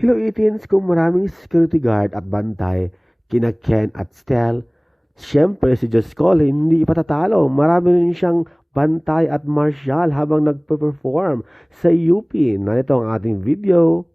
Hello, Itins, kung maraming security guard at bantay, kina Ken at Stel, Siyempre, si Just Colin hindi ipatatalo. Marami rin siyang bantay at martial habang nagpe-perform sa UP. Narito ang ating video.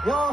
Yo.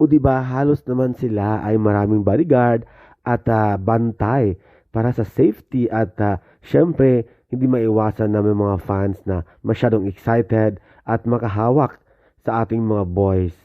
O di ba halos naman sila ay maraming bodyguard at ah, bantay para sa safety at ah, syempre hindi maiwasan na may mga fans na masyadong excited at makahawak sa ating mga boys.